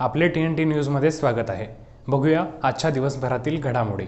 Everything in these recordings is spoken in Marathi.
आपले टी एन टी न्यूजमध्ये स्वागत आहे. बघूया आजच्या दिवसभरातील घडामोडी.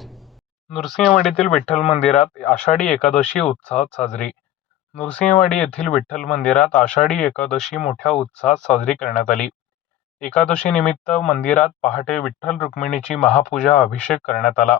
नृसिंहवाडीतील विठ्ठल मंदिरात आषाढी एकादशी उत्साहात साजरी. नृसिंहवाडी येथील विठ्ठल मंदिरात आषाढी एकादशी मोठ्या उत्साहात साजरी करण्यात आली. एकादशीनिमित्त मंदिरात पहाटे विठ्ठल रुक्मिणीची महापूजा अभिषेक करण्यात आला.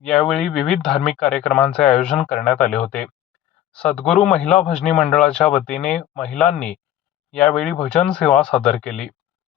यावेळी विविध धार्मिक कार्यक्रमांचे आयोजन करण्यात आले होते. सद्गुरू महिला भजनी मंडळाच्या वतीने महिलांनी यावेळी भजन सेवा सादर केली.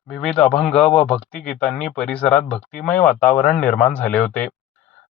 विविध अभंग व भक्तिगीतांनी परिसरात भक्तिमय वातावरण निर्माण झाले होते.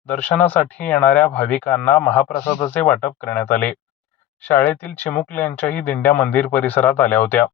दर्शनासाठी येणाऱ्या भाविकांना महाप्रसादाचे वाटप करण्यात आले. शाळेतील चिमुकल्यांच्याही दिंड्या मंदिर परिसरात आल्या होत्या.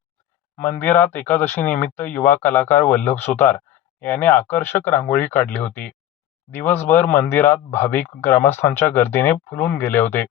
मंदिरात एकादशी निमित्त युवा कलाकार वल्लभ सुतार याने आकर्षक रांगोळी काढली होती. दिवसभर मंदिरात भाविक ग्रामस्थांच्या गर्दीने फुलून गेले होते.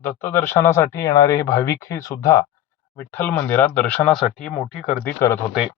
दत्तदर्शनासाठी येणारे हे भाविक हे सुद्धा विठ्ठल मंदिरात दर्शनासाठी मोठी गर्दी करत होते.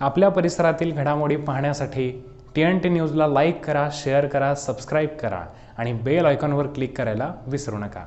आपल्या परिसरातील घडामोडी पाहण्यासाठी टी एन टी न्यूजला लाईक करा शेअर करा सबस्क्राईब करा आणि बेल आयकॉनवर क्लिक करायला विसरू नका.